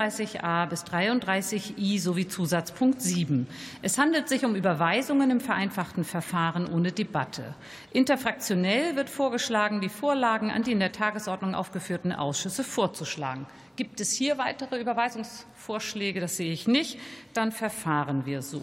33a bis 33i sowie Zusatzpunkt 7. Es handelt sich um Überweisungen im vereinfachten Verfahren ohne Debatte. Interfraktionell wird vorgeschlagen, die Vorlagen an die in der Tagesordnung aufgeführten Ausschüsse vorzuschlagen. Gibt es hier weitere Überweisungsvorschläge? Das sehe ich nicht. Dann verfahren wir so.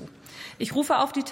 Ich rufe auf die